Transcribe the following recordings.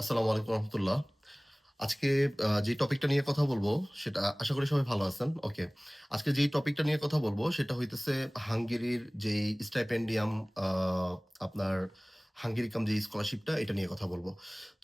আসসালামু আলাইকুম রহমতুল্লাহ। আজকে যে টপিকটা নিয়ে কথা বলব, সেটা আশা করি সবাই ভালো আছেন। ওকে, আজকে যে টপিকটা নিয়ে কথা বলব, সেটা হইতেছে হাঙ্গেরির যে স্টাইপেন্ডিয়াম আপনার হাঙ্গেরিকাম যে স্কলারশিপটা, এটা নিয়ে কথা বলব।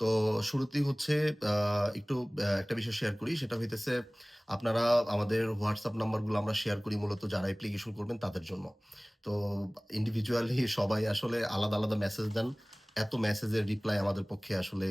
তো শুরুতেই হচ্ছে একটু একটা বিষয় শেয়ার করি, সেটা হইতেছে আপনারা আমাদের হোয়াটসঅ্যাপ নাম্বারগুলো আমরা শেয়ার করি মূলত যারা অ্যাপ্লিকেশন করবেন তাদের জন্য। তো ইন্ডিভিজুয়ালি সবাই আসলে আলাদা আলাদা মেসেজ দেন। এত মেসেজের রিপ্লাই আমাদের পক্ষে আসলে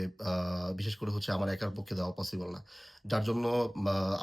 বিশেষ করে হচ্ছে আমার একার পক্ষে দেওয়া পসিবল না। যার জন্য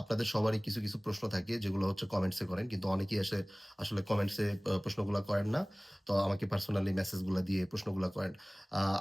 আপনাদের সবারই কিছু কিছু প্রশ্ন থাকে, যেগুলো হচ্ছে কমেন্টসে করেন। কিন্তু অনেকেই এসে আসলে কমেন্টসে প্রশ্নগুলো করেন না। তো আমাকে পার্সোনালি মেসেজগুলো দিয়ে প্রশ্নগুলো করেন।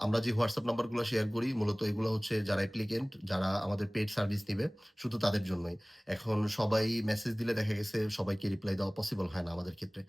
আমরা যে হোয়াটসঅ্যাপ নাম্বারগুলো শেয়ার করি, মূলত এগুলো হচ্ছে যারা অ্যাপ্লিকেন্ট যারা আমাদের পেড সার্ভিস নেবে, শুধু তাদের জন্যই। এখন সবাই মেসেজ দিলে দেখা গেছে সবাইকে রিপ্লাই দেওয়া পসিবল হয় না আমাদের ক্ষেত্রে।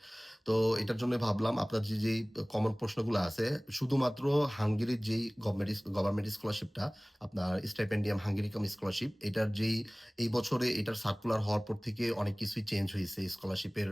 তো এটার জন্য ভাবলাম আপনার যে যেই কমন প্রশ্নগুলো আছে, শুধুমাত্র হাঙ্গেরির যেই গভর্নমেন্ট গভর্নমেন্ট স্কলারশিপটা আপনার স্টাইপেন্ডিয়াম হাঙ্গেরিকাম স্কলারশিপ এটার যেই, এই বছরে এটার সার্কুলার হওয়ার পর থেকে অনেক কিছুই চেঞ্জ হয়েছে। স্কলারশিপের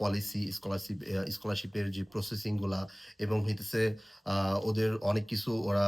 পলিসি স্কলারশিপ স্কলারশিপের যে প্রসেসিংগুলা এবং হইতেছে ওদের অনেক কিছু ওরা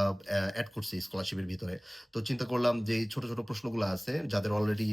অ্যাড করছে স্কলারশিপের ভিতরে। তো চিন্তা করলাম যে ছোট ছোট প্রশ্নগুলো আছে, যাদের অলরেডি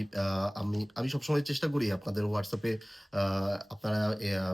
আমি আমি সবসময় চেষ্টা করি আপনাদের হোয়াটসঅ্যাপে আপনারা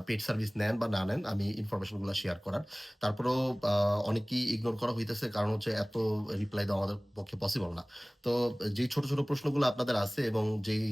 পেড সার্ভিস নেন বা না নেন, আমি ইনফরমেশনগুলো শেয়ার করার। তারপরেও অনেকেই ইগনোর করা হইতেছে, কারণ হচ্ছে এত রিপ্লাই দেওয়া আমাদের পক্ষে পসিবল না। তো যেই ছোট ছোট প্রশ্নগুলো আপনাদের আছে এবং যেই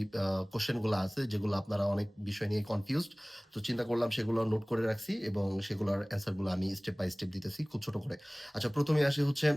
কোশ্চেনগুলো আছে, যেগুলো আপনারা অনেক বিষয় নিয়ে কনফিউজড তো চিন্তা করলাম সেগুলো নোট করে রাখছি এবং সেগুলোর অ্যান্সারগুলো আমি স্টেপ বাই স্টেপ দিতেছি খুব ছোট করে। আচ্ছা প্রথমে আসি হচ্ছে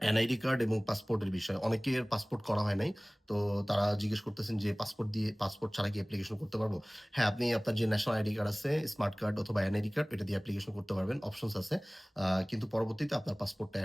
এনআইডি কার্ড এবং পাসপোর্টের বিষয়। অনেকের পাসপোর্ট করা হয় নাই। তো তারা জিজ্ঞেস করতেছেন যে পাসপোর্ট দিয়ে পাসপোর্ট ছাড়া কি অ্যাপ্লিকেশন করতে পারব? হ্যাঁ আপনি আপনার যে ন্যাশনাল আইডি কার্ড আছে স্মার্ট কার্ড অথবা এনআইডি কার্ড এটা দিয়ে অ্যাপ্লিকেশন করতে পারবেন অপশনস আছে। কিন্তু পরবর্তীতে আপনার পাসপোর্টটা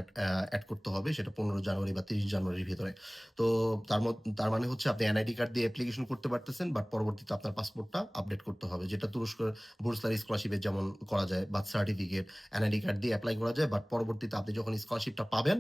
অ্যাড করতে হবে, সেটা পনেরো জানুয়ারি বা তিরিশ জানুয়ারির ভিতরে। তো তার তার মানে হচ্ছে আপনি এন এনআইডি কার্ড দিয়ে অ্যাপ্লিকেশন করতে পারতেছেন বাট পরবর্তীতে আপনার পাসপোর্টটা আপডেট করতে হবে, যেটা তুরস্কের বুর্সলার স্কলারশিপে যেমন করা যায় বার্থ সার্টিফিকেট এনআইডি কার্ড দিয়ে অ্যাপ্লাই করা যায় বাট পরবর্তীতে আপনি যখন স্কলারশিপটা পাবেন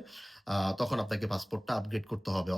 তখন আপনাকে পাসপোর্টটা আপগ্রেড করতে হবে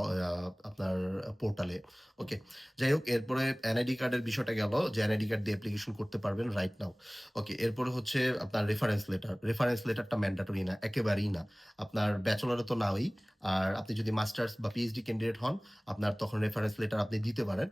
আপনার পোর্টালে ওকে যাই হোক, এরপরে এনআইডি কার্ডের বিষয়টা গেল যে এনআইডি কার্ড দিয়ে অ্যাপ্লিকেশন করতে পারবেন রাইট নাও ওকে এরপরে হচ্ছে আপনার রেফারেন্স লেটার রেফারেন্স লেটারটা ম্যান্ডাটরি না, একেবারেই না। আপনার ব্যাচেলরে তো নাওই। আর আপনি যদি মাস্টার্স বা পিএইচডি ক্যান্ডিডেট হন, আপনার তখন রেফারেন্স লেটার আপনি দিতে পারেন।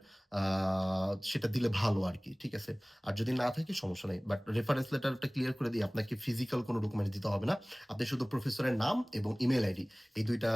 সেটা দিলে ভালো আর কি ঠিক আছে? আর যদি না থাকে, সমস্যা নেই। বাট রেফারেন্স লেটারটা ক্লিয়ার করে দিই আপনাকে ফিজিক্যাল কোনো ডকুমেন্ট দিতে হবে না। আপনি শুধু প্রফেসরের নাম এবং ইমেল আইডি এই দুইটা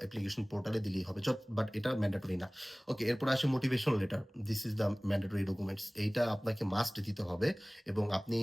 অ্যাপ্লিকেশন পোর্টালে দিলেই হবে। বাট এটা ম্যান্ডেটরি না। ওকে এরপর আসে motivation letter this is the mandatory documents এইটা আপনাকে মাস্ট দিতে হবে এবং আপনি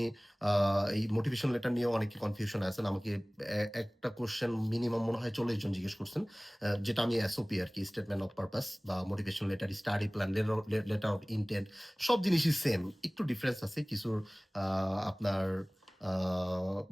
এই মোটিভেশন লেটার নিয়েও অনেকে কনফিউশন আছেন। আমাকে একটা কোশ্চেন মিনিমাম মনে হয় চল্লিশ জন জিজ্ঞেস করছেন যেটা আমি এসওপি আর কি স্টেটমেন্ট অফ পারপাস বা motivation letter study plan letter of intent সব জিনিসই সেম একটু ডিফারেন্স আছে, কিছুর আপনার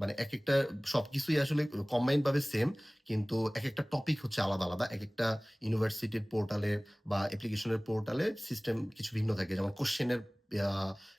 মানে এক একটা সবকিছুই আসলে কম্বাইন ভাবে সেম কিন্তু এক একটা টপিক হচ্ছে আলাদা আলাদা এক একটা ইউনিভার্সিটির পোর্টালে বা অ্যাপ্লিকেশনের পোর্টালে সিস্টেম কিছু ভিন্ন থাকে, যেমন কোশ্চেনের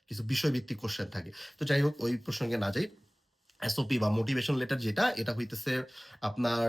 কিছু বিষয়ভিত্তিক কোশ্চেন থাকে। তো যাই হোক, ওই প্রসঙ্গে না যাই এসওপি বা মোটিভেশন লেটার যেটা, এটা হইতেছে আপনার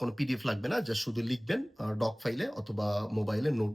কোনো পিডিএফ লাগবে না যা শুধু লিখবেন ডক ফাইলে অথবা মোবাইলে নোট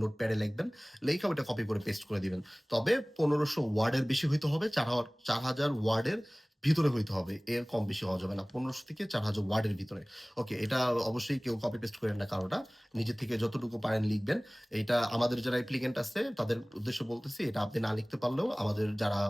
নোট প্যাডে লিখবেন, লেখা ওটা কপি করে পেস্ট করে দিবেন। তবে পনেরোশো ওয়ার্ডের বেশি হইতে হবে, চার চার হাজার ওয়ার্ডের ভিতরে হইতে হবে, এর কম বেশি হওয়া যাবে না, পনেরোশো থেকে চার হাজার ওয়ার্ডের ভিতরে। ওকে এটা অবশ্যই কেউ কপি পেস্ট করেন না কারোটা, নিজে থেকে যতটুকু পারেন লিখবেন। এটা আমাদের যারা অ্যাপ্লিকেন্ট আছে, তাদের উদ্দেশ্য বলতেছি, এটা আপনি না লিখতে পারলেও আমাদের যারা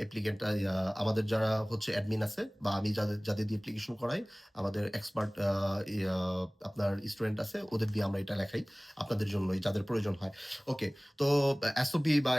অ্যাপ্লিকেন্ট আমাদের যারা হচ্ছে অ্যাডমিন আছে বা আমি যাদের যাদের দিয়ে অ্যাপ্লিকেশন করাই, আমাদের এক্সপার্ট আপনার স্টুডেন্ট আছে, ওদের দিয়ে আমরা এটা লেখাই আপনাদের জন্যই, যাদের প্রয়োজন হয়। ওকে তো এসওপি বা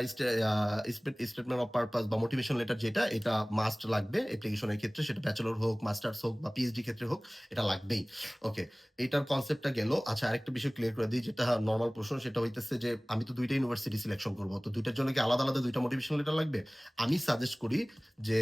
স্টেটমেন্ট অফ পারপাস বা মোটিভেশন লেটার যেটা, এটা মাস্ট লাগবে অ্যাপ্লিকেশনের ক্ষেত্রে, সেটা ব্যাচেলর হোক মাস্টার্স হোক বা পিএইচডি ক্ষেত্রে হোক, এটা লাগবেই। ওকে এটার কনসেপ্টটা গেল। আচ্ছা আরেকটা বিষয় ক্লিয়ার করে দিই, যেটা নর্মাল প্রশ্ন, সেটা হইতেছে যে, আমি তো দুইটা ইউনিভার্সিটি সিলেকশন করব, তো দুইটার জন্য কি আলাদা আলাদা দুইটা মোটিভেশন লেটার লাগবে? আমি সাজেস্ট করি যে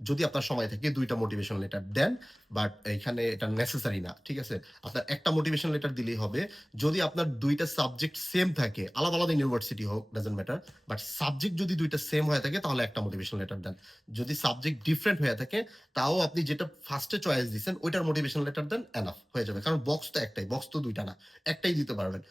যদি আপনার সময় থাকে, দুইটা মোটিভেশন লেটার দেন বাট এখানে এটা নেসেসারি না, ঠিক আছে? আপনার একটা মোটিভেশন লেটার দিলেই হবে। যদি আপনার দুইটা সাবজেক্ট সেম থাকে, আলাদা আলাদা ইউনিভার্সিটি হোক ডাজেন্ট ম্যাটার বাট সাবজেক্ট যদি দুইটা সেম হয়ে থাকে, তাহলে একটা মোটিভেশন লেটার দেন। যদি সাবজেক্ট ডিফারেন্ট হয়ে থাকে, তাও আপনি যেটা ফার্স্টে চয়েস দিচ্ছেন ওইটার মোটিভেশন লেটার দেন এনাফ হয়ে যাবে। কারণ বক্স তো একটাই বক্স তো দুইটা না, একটাই দিতে পারবেন।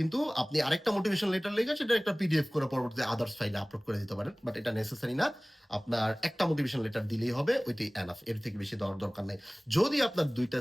কিন্তু আপনি আরেকটা মোটিভেশন লেটার লেগে সেটা একটা পিডিএফ করে পরবর্তীতে আদার্স ফাইলে আপলোড করে দিতে পারেন বাট এটা নেসেসারি না। আপনার একটা মোটিভেশন লেটার দিলেই হবে, ওইটি এনাফ এর থেকে বেশি দেওয়ার দরকার নেই। যদি আপনার দুইটা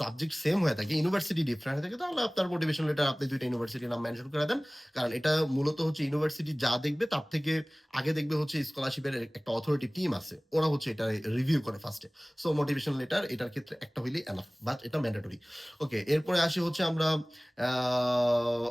সাবজেক্ট সেম হয়ে থাকে ইউনিভার্সিটি ডিফারেন্ট হয়ে থাকে, তাহলে আপনার মোটিভেশন লেটার আপনি দুইটা ইউনিভার্সিটির নাম মেনশন করে দেন। কারণ এটা মূলত হচ্ছে ইউনিভার্সিটি যা দেখবে, তার থেকে আগে দেখবে হচ্ছে স্কলারশিপের একটা অথরিটি টিম আছে। ওরা হচ্ছে এটা রিভিউ করে ফার্স্টে সো মোটিভেশন লেটার এটার ক্ষেত্রে একটা হইলেই এনাফ বাট এটা ম্যান্ডেটরি ওকে এরপরে আসি হচ্ছে আমরা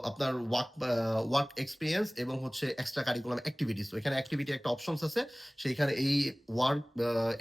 আপনার ওয়ার্ক ওয়ার্ক এক্সপিরিয়েন্স এবং হচ্ছে এক্সট্রা কারিকুলাম অ্যাক্টিভিটিস এখানে অ্যাক্টিভিটি একটা অপশনস আছে, সেইখানে এই ওয়ার্ক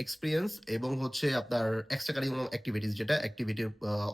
এক্সপিরিয়েন্স এবং হচ্ছে আপনার এক্সট্রা কারিকুলাম অ্যাক্টিভিটিস যেটা অ্যাক্টিভিটির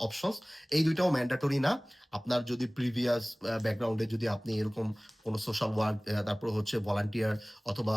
অপশনস এই দুইটাও ম্যান্ডাটরি না। আপনার যদি প্রিভিয়াস ব্যাকগ্রাউন্ডে যদি আপনি এরকম কোনো সোশ্যাল ওয়ার্ক তারপর হচ্ছে ভলান্টিয়ার অথবা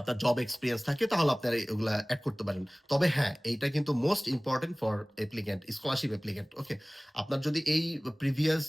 আপনার জব এক্সপিরিয়েন্স থাকে, তাহলে আপনারা এগুলা অ্যাড করতে পারেন। তবে হ্যাঁ এইটা কিন্তু most important for applicant scholarship applicant okay আপনার যদি এই প্রিভিয়াস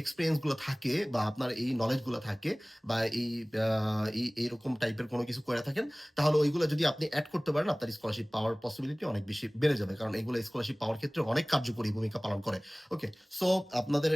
এক্সপিরিয়েন্সগুলো থাকে বা আপনার এই নলেজগুলো থাকে বা এই এইরকম টাইপের কোনো কিছু করে থাকেন, তাহলে ওইগুলো যদি আপনি অ্যাড করতে পারেন, আপনার স্কলারশিপ পাওয়ার পসিবিলিটি অনেক বেশি বেড়ে যাবে। কারণ এগুলো স্কলারশিপ পাওয়ার ক্ষেত্রে অনেক কার্যকরী ভূমিকা পালন করে ওকে সো আপনাদের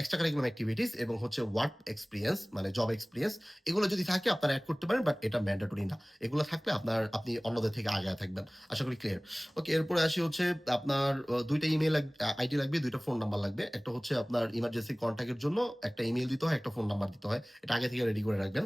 এক্সট্রা কারিকুলাম অ্যাক্টিভিটিস এবং হচ্ছে ওয়ার্ক এক্সপিরিয়েন্স মানে জব এক্সপিরিয়েন্স এগুলো যদি থাকে আপনারা অ্যাড করতে পারেন বাট এটা ম্যান্ডেটরি না এগুলো থাকলে আপনার আপনি অন্যদের থেকে আগে থাকবেন। আশা করি ক্লিয়ার ওকে এরপরে আসি হচ্ছে আপনার দুইটা ইমেল আইডি লাগবে, দুইটা ফোন নাম্বার লাগবে। একটা হচ্ছে আপনার ইমার্জেন্সি কন্ট্যাক্টের জন্য, একটা ইমেল দিতে হয়, একটা ফোন নাম্বার দিতে হয়। এটা আগে থেকে রেডি করে রাখবেন।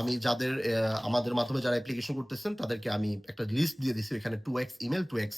আমি যাদের আমাদের মাধ্যমে যারা অ্যাপ্লিকেশন করতেছেন, তাদেরকে আমি একটা লিস্ট দিয়ে দিছি। এখানে two X email two X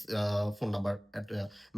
phone number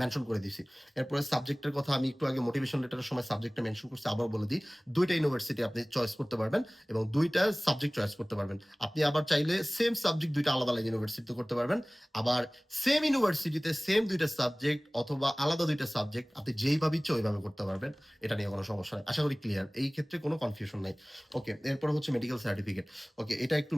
mention করে দিছি। এরপরে সাবজেক্টের কথা আমি একটু আগে মোটিভেশন লেটারের সময় সাবজেক্টটা মেনশন করছি আবার বলে দিই। দুইটা ইউনিভার্সিটি আপনি চয়েস করতে পারবেন এবং দুইটা সাবজেক্ট চয়েস করতে পারবেন। আপনি আবার চাইলে সেম সাবজেক্ট দুইটা আলাদা আলাদা ইউনিভার্সিটিতে করতে পারবেন। আবার সেম ইউনিভার্সিটিতে সেম দুইটা সাবজেক্ট অথবা আলাদা দুইটা সাবজেক্ট আপনি যেইভাবে ইচ্ছে ওইভাবে করতে পারবেন, এটা নিয়ে কোনো সমস্যা নেই। আশা করি ক্লিয়ার এই ক্ষেত্রে কোনো কনফিউশন নাই। ওকে এরপর হচ্ছে মেডিকেল সার্টিফিকেট ওকে এটা একটু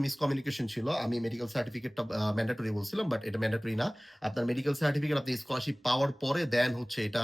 মিসকমিউনিকেশন ছিল। আমি মেডিকেল সার্টিফিকেটটা ম্যান্ডেটরি বলছিলাম বাট এটা ম্যান্ডেটরি না। আপনার মেডিকেল সার্টিফিকেট আপনি স্কলারশিপ পাওয়ার পরে দেন হচ্ছে এটা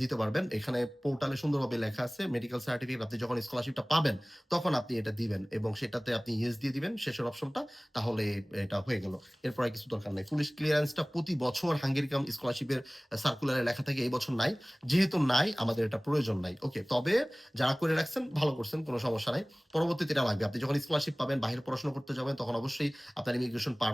দিতে পারবেন। এখানে পোর্টালে সুন্দরভাবে লেখা আছে মেডিকেল সার্টিফিকেট আপনি যখন স্কলারশিপটা পাবেন, তখন আপনি এটা দিবেন এবং সেটাতে আপনি ইয়েস দিয়ে দিবেন। শেষের অপশনটা, তাহলে এটা হয়ে গেল। এরপর কিছু দরকার নাই। পুলিশ ক্লিয়ারেন্সটা প্রতি বছর হাঙ্গেরি কাম স্কলারশিপের সার্কুলারে লেখা থাকে, এই বছর নাই। যেহেতু নাই, আমাদের এটা প্রয়োজন নাই। ওকে তবে যারা করে রাখছেন, ভালো করছেন, কোনো সমস্যা নাই। পরবর্তীতে এটা লাগবে। আপনি যখন স্কলারশিপ পাবেন বাইরে পড়াশোনা করতে যাবেন, তখন অবশ্যই আপনার ইমিগ্রেশন পার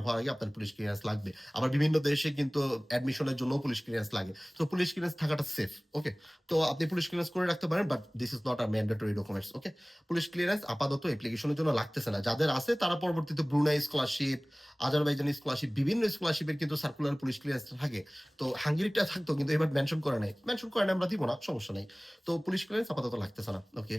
হওয়ার আগে আপনার পুলিশ ক্লিয়ারেন্স লাগবে। আবার বিভিন্ন দেশে কিন্তু অ্যাডমিশনের জন্য পুলিশ ক্লিয়ারেন্স লাগে। তো পুলিশ ক্লিয়ারেন্স থাকাটা সেফ ওকে তো আপনি পুলিশ ক্লিয়ারেন্স করে রাখতে পারেন but this is not a mandatory documents okay police clearance আপাতত অ্যাপ্লিকেশনের জন্য লাগতেছে না। যাদের আছে, তারা পরবর্তীতে ব্রুনাই স্কলারশিপ, আজারবাইজানি স্কলারশিপ, বিভিন্ন স্কলারশিপের কিন্তু সার্কুলার পুলিশ ক্লিয়ারেন্স থাকে। তো হাঙ্গেরিটা থাকতো কিন্তু এবার মেনশন করে নাই। মেনশন করে আমরা দিব না, সমস্যা নেই। তো পুলিশ ক্লিয়ারেন্স আপাতত লাগতেছে না। ওকে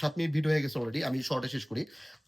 সাত মিনিট ভিডিও হয়ে গেছে অলরেডি আমি শর্টে শেষ করি।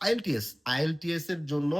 আইএলটিএস আইএলটিএস এর জন্য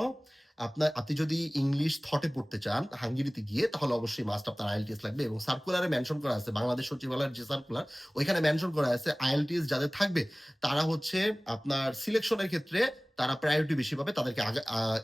আপনার, আপনি যদি ইংলিশ থটে পড়তে চান, হাঙ্গেরিতে গিয়ে, তাহলে অবশ্যই মাস্ট আপনার আইএলটিএস লাগবে এবং সার্কুলারে মেনশন করা আছে। বাংলাদেশ সচিবালয়ের যে সার্কুলার ওইখানে মেনশন করা আছে আইএলটিএস যাদের থাকবে, তারা হচ্ছে আপনার সিলেকশনের ক্ষেত্রে তারা প্রায়োরিটি বেশি পাবে, তাদেরকে আগে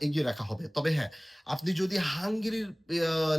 এগিয়ে রাখা হবে। তবে হ্যাঁ আপনি যদি হাঙ্গেরির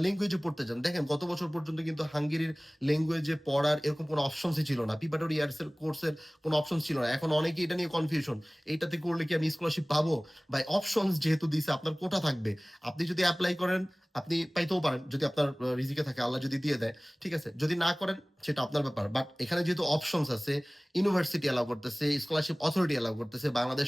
ল্যাঙ্গুয়েজে পড়তে চান, দেখেন গত বছর পর্যন্ত কিন্তু হাঙ্গেরির ল্যাঙ্গুয়েজে পড়ার এরকম কোনো অপশনসই ছিল না। পিপাটোর ইয়ার্স এর কোর্সের কোনো অপশন ছিল না। এখন অনেকে এটা নিয়ে কনফিউশন এইটাতে করলে কি আমি স্কলারশিপ পাবো? বা অপশনস যেহেতু দিছে, আপনার কোটা থাকবে। আপনি যদি অ্যাপ্লাই করেন আপনি পাইতেও পারেন, যদি আপনার রিজিকে থাকে, আল্লাহ যদি দিয়ে দেয়, ঠিক আছে? যদি না করেন, সেটা আপনার ব্যাপার। বাট এখানে যেহেতু অপশনস আছে ইউনিভার্সিটি অ্যালাউ করতেছে স্কলারশিপ অথরিটি অ্যালাউ করতেছে, বাংলাদেশ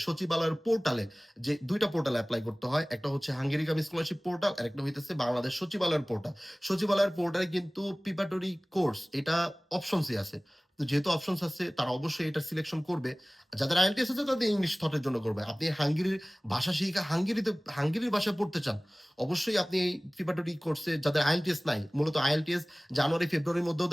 সচিবালয়ের পোর্টালে যে দুইটা পোর্টালে অ্যাপ্লাই করতে হয়, একটা হচ্ছে হাঙ্গেরিকাম স্কলারশিপ পোর্টাল আর একটা হইতেছে বাংলাদেশ সচিবালয়ের পোর্টাল সচিবালয়ের পোর্টালে কিন্তু প্রিপারেটরি কোর্স এটা অপশনসই আছে। তো যেহেতু অপশনস আছে, তারা অবশ্যই এটা সিলেকশন করবে। যাদের আইএলটিএস আছে, তাদের ইংলিশ থটের জন্য করবে। আপনি হাঙ্গেরির ভাষা শিখা হাঙ্গেরিতে, হাঙ্গেরির ভাষা পড়তে চান, অবশ্যই আপনি এই প্রিপারেটরি কোর্সে যাদের আইএলটিএস নাই, মূলত আইএলটিএস জানুয়ারি, ফেব্রুয়ারির মধ্যেও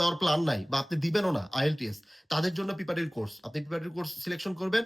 দেওয়ার প্ল্যান নাই, বা আপনি দিবেনও না আইএলটিএস তাদের জন্য প্রিপারেটরি কোর্স আপনি প্রিপারেটরি কোর্স সিলেকশন করবেন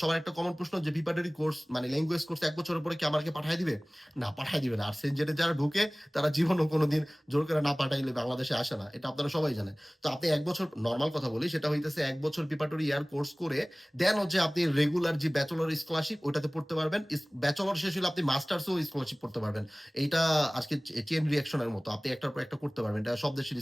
সবার একটা কমন প্রশ্ন যে প্রিপারেটরি কোর্স মানে ল্যাঙ্গুয়েজ কোর্স এক বছরের পরে কি আমাকে পাঠায় দিবে? না, পাঠায় দিবে না। আর সেন্ট যারা ঢুকে, তারা জীবনও কোনোদিন জোর করে না পাঠাইলে বাংলাদেশে আসে না। এটা আপনারা সবাই জানেন। তো আপনি এক বছর নর্মাল কথা বলি, সেটা হইতেছে এক বছর প্রিপারেটরি ইয়ার কোর্স করে দেন হচ্ছে আপনি রেগুলার যে ব্যাচেলর স্কলারশিপ ওইটাতে পড়তে পারবেন। ব্যাচেলর শেষ হলে আপনি মাস্টার্সও স্কলারশিপ পড়তে পারবেন। এইটা আজকে চেন রিয়াকশনের মতো। আপনি একটার পর একটা করতে পারবেন। এটা সব দেশের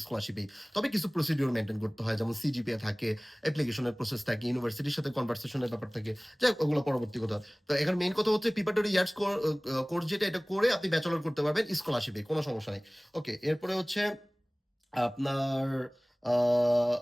স্কলারশিপেই তবে কিছু প্রসিডিওর মেনটেন করতে হয়, যেমন সিজিপিএ থাকে অ্যাপ্লিকেশনের প্রসেস থাকে ইউনিভার্সিটির সাথে কনভারসেশনের ব্যাপার থাকে। যাই হোক, ওগুলো পরবর্তী কথা। তো এখানে মেইন কথা হচ্ছে প্রিপারেটরি ইয়ার্স কোর্স যেটা এটা করে আপনি ব্যাচেলর করতে পারবেন স্কলারশিপে কোনো সমস্যা নেই। ওকে এরপরে হচ্ছে আপনার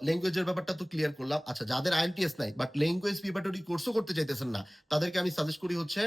ল্যাঙ্গুয়েজের ব্যাপারটা তো ক্লিয়ার করলাম। আচ্ছা যাদের IELTS নাই বাট ল্যাঙ্গুয়েজ প্রিপারেটরি কোর্সও করতে চাইতেছেন না, তাদেরকে আমি সাজেস্ট করি হচ্ছে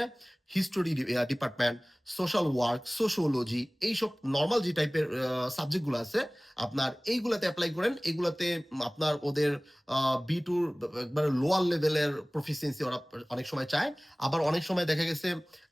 history department, social work, sociology এইসব নরমাল যে টাইপের আ সাবজেক্টগুলো আছে, আপনার এইগুলাতে এপ্লাই করেন। এগুলাতে আপনার ওদের আ B2 ব একবারে লোয়ার লেভেলের প্রফিসিয়েন্সি ওরা অনেক সময় চায়। আবার অনেক সময় দেখা গেছে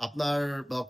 আপনার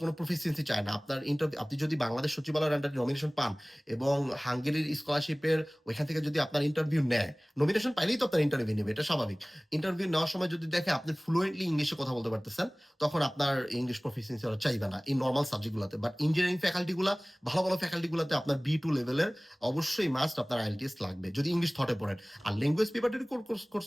কোনো প্রফিসিয়েন্সি চায় না। আপনার ইন্টারভিউ আপনি যদি বাংলাদেশ সচিবালয়ের আন্ডারে নমিনেশন পান এবং হাঙ্গেরির স্কলারশিপের ওইখান থেকে যদি আপনার ইন্টারভিউ নেয়, নমিনেশন পাইলেই তো আপনার ইন্টারভিউ নেবে এটা স্বাভাবিক। ইন্টারভিউ নেওয়ার সময় যদি দেখে আপনি ফ্লুয়েন্টলি ইংলিশে কথা বলতে পারতেছেন, তখন আপনার ইংলিশ প্রফিসিয়েন্সি ওরা চাইবে না। এই নরমাল সাবজেক্ট গুলাতে। বাট ইঞ্জিনিয়ারিং ফ্যাকাল্টি গুলা ভালো, ভালো ফ্যাকাল্টি গুলাতে আপনার B2 লেভেলের অবশ্যই মাস্ট আপনার IELTS লাগবে। যদি ইংলিশ থটে পড়েন। আর ল্যাঙ্গুয়েজ প্রিপারেটরি কোর্স কোর্স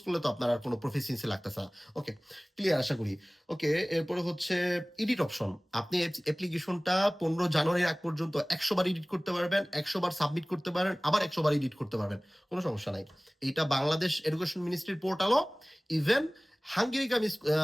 করলে তো আপনার আর কোন প্রফিসিয়েন্সি লাগতেছে না। ওকে, ক্লিয়ার আশা করি। ওকে, এরপরে হচ্ছে এডিট অপশন। আপনি অ্যাপ্লিকেশনটা ১৫ জানুয়ারির আগ পর্যন্ত ১০০ বার এডিট করতে পারবেন, ১০০ বার সাবমিট করতে পারেন, আবার ১০০ বার এডিট করতে পারবেন। কোনো সমস্যা নাই। এটা বাংলাদেশ এডুকেশন মিনিস্ট্রির পোর্টালও ইভেন হাঙ্গেরি কাম ইস আ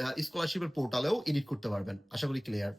আ স্কলারশিপের পোর্টালেও এডিট করতে পারবেন। আশা করি ক্লিয়ার।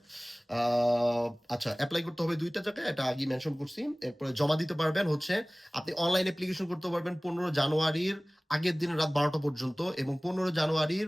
আচ্ছা এপ্লাই করতে হবে ২ টা জায়গায়। এটা আগেই মেনশন করছি। এরপরে জমা দিতে পারবেন হচ্ছে আপনি অনলাইন অ্যাপ্লিকেশন করতে পারবেন ১৫ জানুয়ারির আগের দিন রাত ১২টা পর্যন্ত এবং ১৫ জানুয়ারির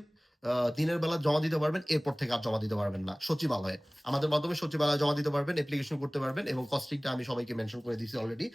দিনের বেলা জমা দিতে পারবেন। এরপর থেকে আর জমা দিতে পারবেন না। সচিবালয়ে। আমাদের মাধ্যমে সচিবালয়ে জমা দিতে পারবেন, অ্যাপ্লিকেশন করতে পারবেন এবং কস্টিংটা আমি সবাইকে মেনশন করে দিছি অলরেডি।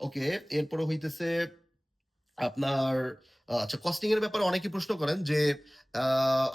ওকে, এরপরে হইতেছে আপনার আচ্ছা কস্টিং এর ব্যাপারে অনেকেই প্রশ্ন করেন যে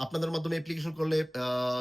আপনাদের মাধ্যমে অ্যাপ্লিকেশন করলে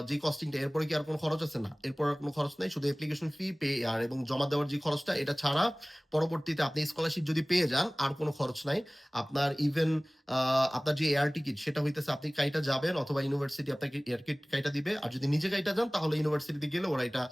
যে কস্টিংটা এরপরে কি আর কোনো খরচ আছে? না। এরপর আর কোনো খরচ নাই। শুধু অ্যাপ্লিকেশন ফি পে আর এবং জমা দেওয়ার যে খরচটা, এটা ছাড়া পরবর্তীতে আপনি স্কলারশিপ যদি পেয়ে যান, আর কোনো খরচ নাই। আপনার ইভেন আপনার যে এয়ার টিকিট সেটা হইতেছে আপনি কাইটা যাবেন অথবা ইউনিভার্সিটি আপনাকে এয়ার কিট কাইটা দিবে। আর যদি নিজে কাইটা যান, তাহলে ইউনিভার্সিটিতে গেলে ওরা এটা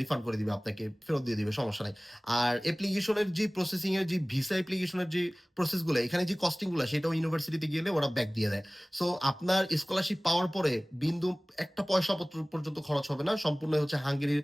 রিফান্ড করে দিবে, আপনাকে। ফেরত দিয়ে দিবে, সমস্যা নাই। আর অ্যাপ্লিকেশনের যে প্রসেসিং এর যে ভিসা অ্যাপ্লিকেশনের যে প্রসেসগুলা, এখানে যে কস্টিংগুলা সেটাও ইউনিভার্সিটিতে গেলে ওরা ব্যাক দিয়ে দেয়। সো আপনার স্কলারশিপ পাওয়ার পরে বিন্দু একটা পয়সা পর্যন্ত খরচ হবে না। সম্পূর্ণ হচ্ছে হাঙ্গেরির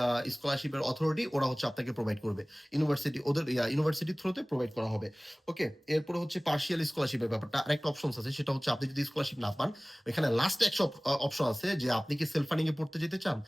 আ স্কলারশিপের অথরিটি ওরা হচ্ছে আপনাকে প্রোভাইড করবে। ইউনিভার্সিটি ওদের ইউনিভার্সিটির থ্রুতে প্রোভাইড করা হবে। ওকে, এরপরে হচ্ছে পার্সিয়াল স্কলারশিপের ব্যাপারটা। আরেকটা অপশনস আছে সেটা হচ্ছে আপনি যদি স্কলারশিপ না পান, এখানে লাস্ট একটা অপশন আছে যে আপনি কি সেলফ ফান্ডিং এ পড়তে যেতে চান?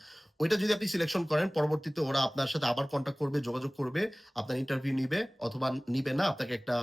ওইটা যদি আপনি সিলেকশন করেন পরবর্তীতে ওরা আপনার সাথে আবার কন্ট্যাক্ট করবে, যোগাযোগ করবে, আপনার ইন্টারভিউ নিবে অথবা নিবে না আপনাকে একটা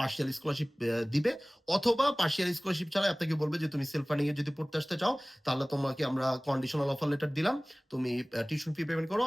পার্সিয়াল স্কলারশিপ দিবে অথবা পার্সিয়াল স্কলারশিপ ছাড়া আপনাকে বলবে যে তুমি সেলফ ফান্ডিং এ যদি পড়তে আসতে চাও তাহলে তোমাকে আমরা কন্ডিশনাল অফার লেটার দিলাম। তুমি টিউশন ফি পেমেন্ট করো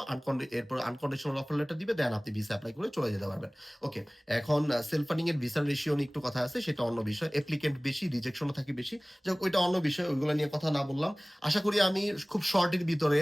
এরপর আনকন্ডিশনাল অফার লেটার দিবে দেন আপনি ভিসা এপ্লাই করে চলে যেতে পারবেন। ওকে, এখন সেলফ ফান্ডিং এর ভিসার রেশিও নিয়ে একটু কথা আছে সেটা অন্য বিষয়। অ্যাপ্লিক্যান্ট বেশি, রিজেকশন ও থাকে বেশি। যাই ওইটা অন্য বিষয়। ওইগুলো নিয়ে কথা না বললাম। আশা করি আমি খুব শর্ট এর ভিতরে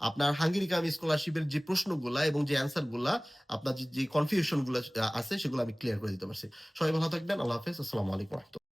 আপনার হাঙ্গেরিকাম স্কলারশিপের যে প্রশ্নগুলা এবং যে অ্যান্সারগুলা আপনার যে, কনফিউশনগুলো কনফিউশনগুলা আছে সেগুলো আমি ক্লিয়ার করে দিতে পারছি। সবাই ভালো থাকবেন। আল্লাহ হাফেজ। আসসালামু আলাইকুম।